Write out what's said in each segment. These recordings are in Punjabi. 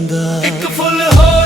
ਜਾਂਦਾ ਇੱਕ ਫੁੱਲ ਹੋ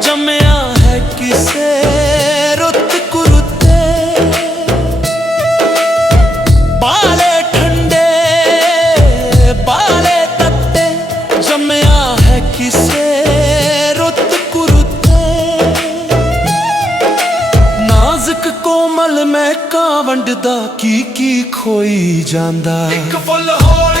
ਵੰਡਦਾ ਕੀ ਕੀ ਖੋਈ ਜਾਂਦਾ ਇੱਕ ਫੁੱਲ ਹੋਲੀ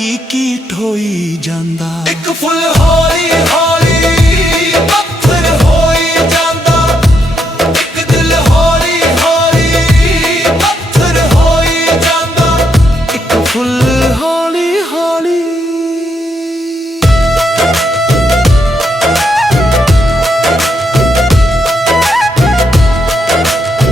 ਕੀ ਕੀ ਠੋਈ ਜਾਂਦਾ? ਇੱਕ ਫੁੱਲ ਹੌਲੀ ਹੌਲੀ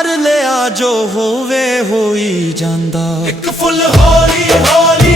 ਕਰ ਲਿਆ ਜੋ ਹੋਵੇ ਹੋਈ ਜਾਂਦਾ। ਇੱਕ ਫੁੱਲ ਹੋਰੀ ਹੋਰੀ